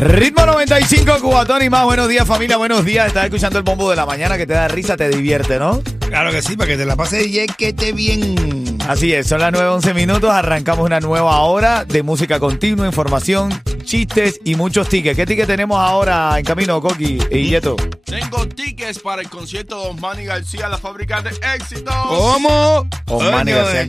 Ritmo 95, Cubatón y más. Buenos días, familia. Buenos días. Estás escuchando el bombo de la mañana que te da risa, te divierte, ¿no? Claro que sí, para que te la pases y esté bien. Así es, son las 9.11 minutos. Arrancamos una nueva hora de música continua, información, chistes y muchos tickets. ¿Qué tickets tenemos ahora en camino, Coqui y Yeto? Tengo tickets para el concierto de Osmani García, la fábrica de éxitos. ¿Cómo? Osmani García en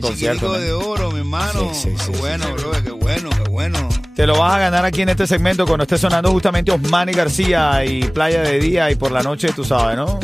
concierto, chiquitico man. de oro, mi hermano. Sí, sí, sí, qué bueno, sí, bro, qué bueno, qué bueno. Te lo vas a ganar aquí en este segmento cuando esté sonando justamente Osmani García y Playa de Día y por la noche, tú sabes, ¿no?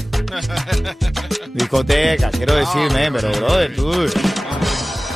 Discoteca, quiero decirme, pero brother, tú.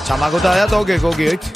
Chamaco está de a toque, Coqui, ¿oíste?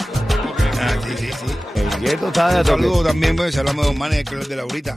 Ah, sí, sí, sí. El Yeto está de a Un saludo también, pues, si hablamos de un manager que es de Laurita.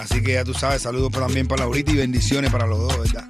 Así que ya tú sabes, saludos también para Laurita y bendiciones para los dos, ¿verdad?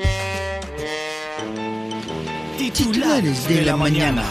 Titulares de la mañana.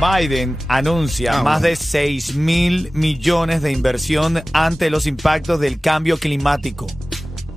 Biden anuncia Ah, más bueno. de 6 mil millones de inversión ante los impactos del cambio climático.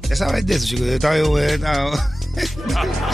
Ya sabes de eso, chicos. Yo estaba... yo estaba-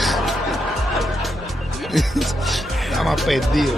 Estaba más perdido.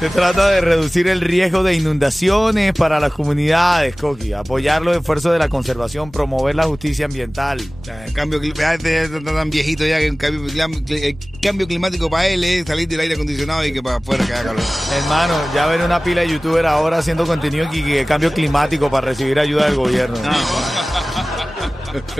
Se trata de reducir el riesgo de inundaciones para las comunidades, Coqui, apoyar los esfuerzos de la conservación, promover la justicia ambiental. El cambio climático, está tan viejito ya que el cambio, el cambio climático para él es salir del aire acondicionado y que para afuera que haga calor. Hermano, ya ven una pila de youtubers ahora haciendo contenido que cambio climático para recibir ayuda del gobierno.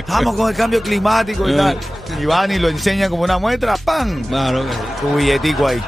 Vamos con el cambio climático y tal. Y van y lo enseñan como una muestra, ¡pam! Claro, Tu billetico ahí.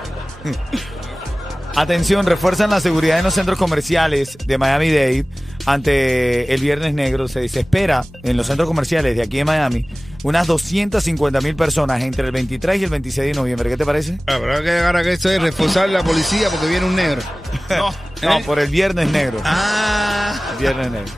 Atención, refuerzan la seguridad en los centros comerciales de Miami-Dade ante el Viernes Negro. Se espera en los centros comerciales de aquí en Miami unas 250 mil personas entre el 23 y el 26 de noviembre. ¿Qué te parece? Habrá que llegar a que esto es reforzar la policía porque viene un negro. No, No, por el Viernes Negro. Ah. El Viernes Negro.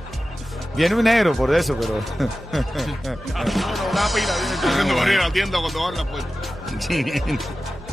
Viene un negro por eso, pero... no, no, una pila viene corriendo por ir a la tienda cuando abran la puerta.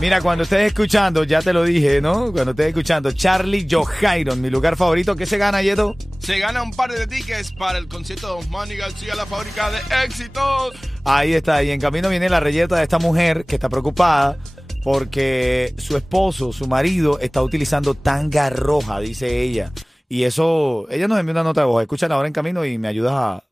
Mira, cuando estés escuchando, ya te lo dije, ¿no? Cuando estés escuchando, Charlie Johairon, mi lugar favorito. ¿Qué se gana, Yeto? Se gana un par de tickets para el concierto de Osmani García, la fábrica de éxitos. Ahí está, y en camino viene la reyeta de esta mujer que está preocupada porque su esposo, su marido, está utilizando tanga roja, dice ella. Y eso, ella nos envió una nota de voz. Escúchala ahora en camino y me ayudas a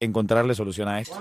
encontrarle solución a esto.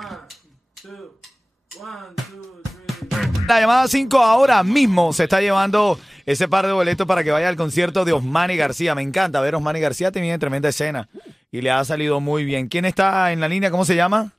La llamada 5 ahora mismo se está llevando ese par de boletos para que vaya al concierto de Osmani García. Me encanta ver Osmani García, tiene tremenda escena y le ha salido muy bien. ¿Quién está en la línea? ¿Cómo se llama?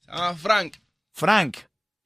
Se llama Frank. Frank,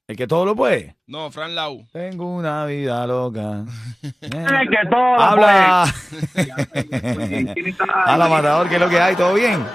el que todo lo puede. No, Frank Lau. Tengo una vida loca. El que todo lo Habla. puede. Habla, matador, ¿qué es lo que hay? ¿Todo bien?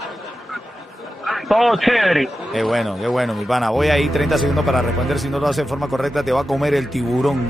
Todo chévere. Qué bueno, qué bueno, mi pana. Voy ahí 30 segundos para responder. Si no lo hace de forma correcta, te va a comer el tiburón.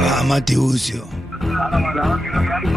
Ah.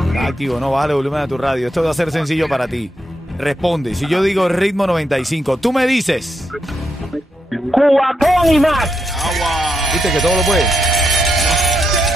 Está activo, no vale volumen a tu radio. Esto va a ser sencillo para ti. Responde. Si yo digo ritmo 95, tú me dices. Cubatón y más. Viste que todo lo puede.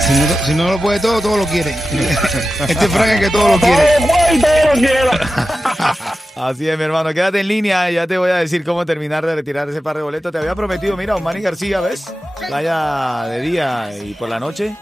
Si no, si no lo puede todo, todo lo quiere. Este Frank es que todo lo quiere. Todo puedo y todo lo quiero. Así es, mi hermano. Quédate en línea y ya te voy a decir cómo terminar de retirar ese par de boletos. Te había prometido, mira, Manny García, ¿ves? Playa de día y por la noche.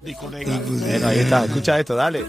Bueno, ahí está. Escucha esto, dale.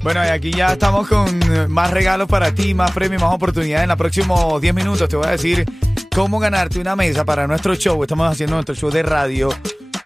Bueno, y aquí ya estamos con más regalos para ti, más premios, más oportunidades. En los próximos 10 minutos te voy a decir cómo ganarte una mesa para nuestro show. Estamos haciendo nuestro show de radio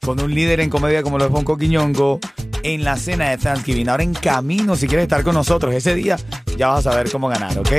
con un líder en comedia como lo es Bonco Quiñongo en la cena de Thanksgiving. Ahora en camino, si quieres estar con nosotros ese día, ya vas a saber cómo ganar, ¿ok?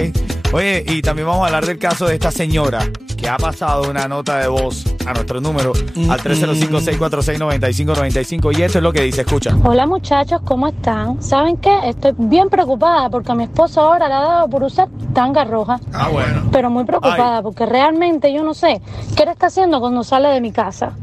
Oye, y también vamos a hablar del caso de esta señora que ha pasado una nota de voz a nuestro número al 305-646-9595 y esto es lo que dice, escucha. Hola muchachos, ¿cómo están? ¿Saben qué? Estoy bien preocupada porque a mi esposo ahora le ha dado por usar tanga roja. Ah, bueno. Pero muy preocupada porque realmente yo no sé qué le está haciendo cuando sale de mi casa.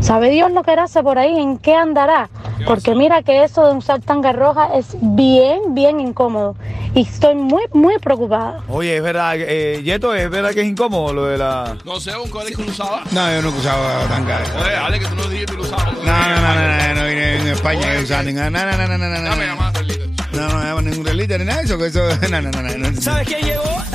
¿Sabe Dios lo que hace por ahí? ¿En qué andará? Porque mira que eso de usar tanga roja es bien, bien incómodo. Y estoy muy, muy preocupada. Oye, es verdad, eh, Yeto, es verdad que es incómodo lo de la... No sé, un código que lo usaba. No, yo no usaba tanga. Oye, Ale, que tú no dijiste que lo usaba. No, no, no, no, no, no vine en España que usaba ninguna. No, no, no, no, no, no. Dame No, llamada, Carlita. No, no, no, ningún relita ni nada de eso. Que eso no, no, no, no, no. ¿Sabes quién llegó?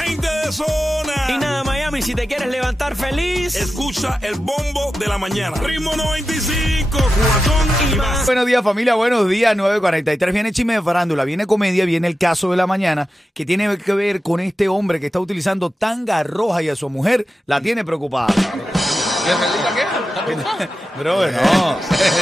Gente de zona. Y nada, Miami, si te quieres levantar feliz. Escucha el bombo de la mañana. Ritmo 95, cuatón y más. Buenos días familia, buenos días, 9.43. Viene chisme de farándula, viene comedia, viene el caso de la mañana que tiene que ver con este hombre que está utilizando tanga roja y a su mujer la tiene preocupada. ¿Y el Carlita qué? Bro, no.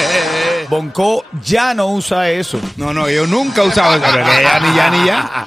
Bonco ya no usa eso. No, no, yo nunca he usado eso. pero Ya ni ya ni ya.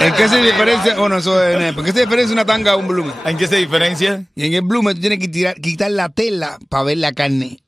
¿En qué se diferencia? Bueno, eso es. ¿Por qué se diferencia una tanga a un blumen? ¿En qué se diferencia? Y en el blumen tú tienes que tirar, quitar la tela para ver la carne.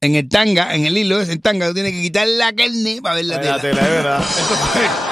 En el tanga, en el hilo ese tanga, tú tienes que quitar la carne para ver la La tela. tela, es verdad.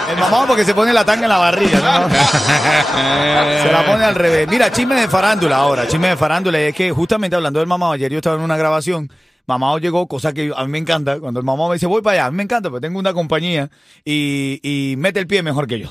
El mamado porque se pone la tanga en la barriga, ¿no? Se la pone al revés. Mira, chisme de farándula ahora, chisme de farándula. Y es que justamente hablando del mamado, ayer yo estaba en una grabación. Mamado llegó, cosa que a mí me encanta. Cuando el mamado me dice, voy para allá, a mí me encanta, porque tengo una compañía y, y mete el pie mejor que yo.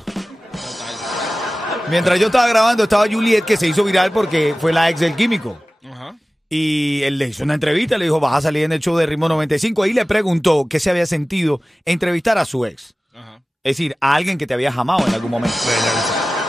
Mientras yo estaba grabando, estaba Juliet, que se hizo viral porque fue la ex del químico. Ajá. Y él le hizo una entrevista, le dijo, vas a salir en el show de Ritmo 95. Ahí le preguntó qué se había sentido entrevistar a su ex. Ajá. Es decir, a alguien que te había jamado en algún momento.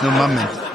Normalmente.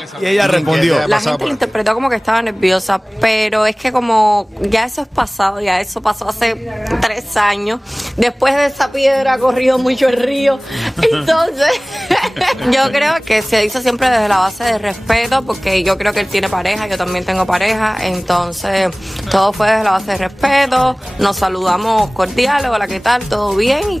Y ella respondió. La gente lo interpretó como que estaba nerviosa, pero es que como ya eso es pasado, ya eso pasó hace tres años. Después de esa piedra ha corrido mucho el río. Entonces, yo creo que se hizo siempre desde la base de respeto, porque yo creo que él tiene pareja, yo también tengo pareja. Entonces, todo fue desde la base de respeto. Nos saludamos cordial, hola, ¿qué tal? Todo bien y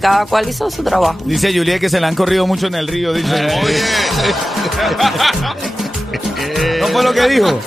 cada cual hizo su trabajo. Dice Juliet que se le han corrido mucho en el río. Dice. Oye. ¿No fue lo que dijo?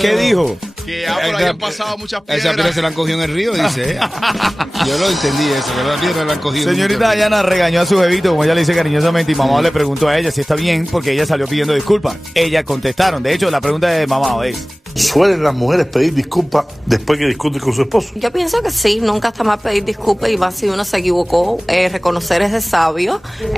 ¿Qué dijo? Que ya por ahí han pasado muchas Esa piedra piedras. se la han cogido en el río, dice. ¿eh? Yo lo entendí eso, que la piedra la han cogido. Señorita Dayana regañó a su bebito, como ella le dice cariñosamente, y mamá le preguntó a ella si está bien, porque ella salió pidiendo disculpas. Ella contestaron. De hecho, la pregunta de mamá es: ¿Suelen las mujeres pedir disculpas después que discuten con su esposo? Yo pienso que sí, nunca está mal pedir disculpas y más si uno se equivocó, eh, reconocer es de sabio.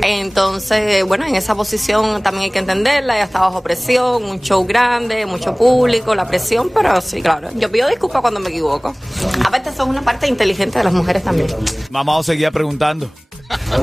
Entonces, bueno, en esa posición también hay que entenderla, ella está bajo presión, un show grande, mucho público, la presión, pero sí, claro, yo pido disculpas cuando me equivoco. Aparte, eso es una parte inteligente de las mujeres también. Mamá seguía preguntando.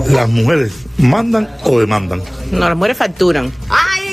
¿Las mujeres mandan o demandan? No, las mujeres facturan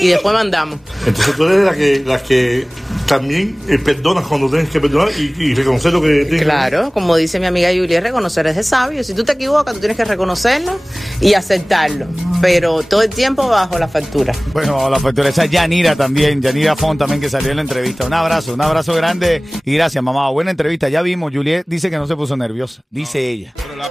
y después mandamos. Entonces tú eres la que, la que también eh, perdonas cuando tienes que perdonar y, y reconocer lo que tienes Claro, como dice mi amiga Julia, reconocer es de sabio. Si tú te equivocas, tú tienes que reconocerlo y aceptarlo. Pero todo el tiempo bajo la factura. Bueno, la factura esa es Yanira también, Yanira Font también que salió en la entrevista. Un abrazo, un abrazo grande y gracias, mamá. Buena entrevista. Ya vimos, Juliet dice que no se puso nerviosa, dice ella. Pero la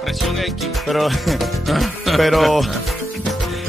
presión es aquí. Pero, pero,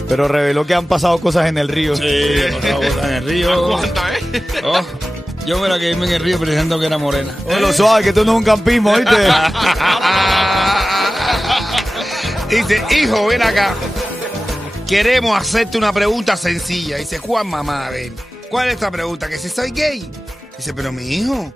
pero reveló que han pasado cosas en el río. en el río. ¿Cuánta, eh? Oh, yo me la quedé en el río pensando que era morena. Oye, lo suave, que esto no es un campismo, ¿viste? Dice, hijo, ven acá. Queremos hacerte una pregunta sencilla. Dice, Juan, mamá, a ver, ¿cuál es esta pregunta? Que si soy gay. Dice, pero mi hijo,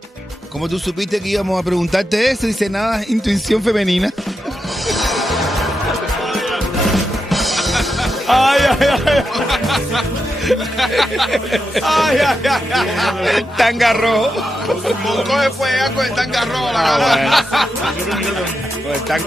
¿cómo tú supiste que íbamos a preguntarte eso? Dice, nada, intuición femenina. Ay, ay, ay. Ay, ay, ay, ay. Tanga rojo. Coge fuego con el tanga rojo la Ah. Pues tan-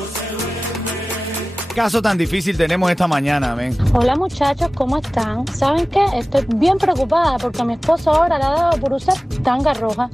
Caso tan difícil tenemos esta mañana, men. Hola muchachos, ¿cómo están? ¿Saben qué? Estoy bien preocupada porque mi esposo ahora le ha dado por usar tanga roja.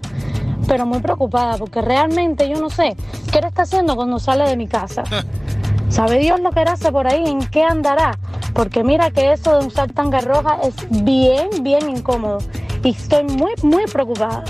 Pero muy preocupada porque realmente yo no sé qué él está haciendo cuando sale de mi casa. ¿Sabe Dios lo que hace por ahí? ¿En qué andará? Porque mira que eso de usar tanga roja es bien, bien incómodo. Y estoy muy, muy preocupada.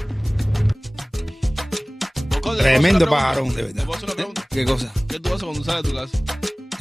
Tremendo pajarón, de verdad. ¿Te puedo hacer una pregunta? ¿Qué cosa? ¿Qué tú haces cuando sales de tu casa?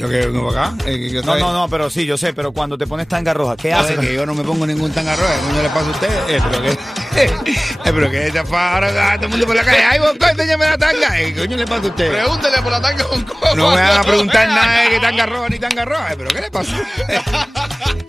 Yo que vengo para acá. eh, que- No, no, no, pero sí, yo sé, pero cuando te pones tanga roja, ¿qué Hace haces? que yo no me pongo ningún tanga roja. ¿Cómo le pasa a usted? Eh, pero que. eh, pero que esta pájara, todo el mundo por la calle. Ay, vos, enséñame la tanga. Eh, ¿Qué coño le pasa a usted? Pregúntale por la tanga con coco. No me van a preguntar nada de que tanga roja ni tanga roja. Eh, pero ¿qué le pasa?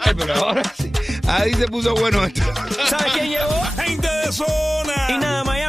Eh, pero ahora sí. Ahí se puso bueno esto. ¿Sabes quién llegó? Gente de zona.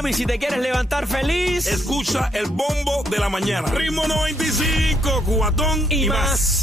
Miami, si te quieres levantar feliz Escucha el bombo de la mañana. Ritmo 95, cubatón y, y más. más.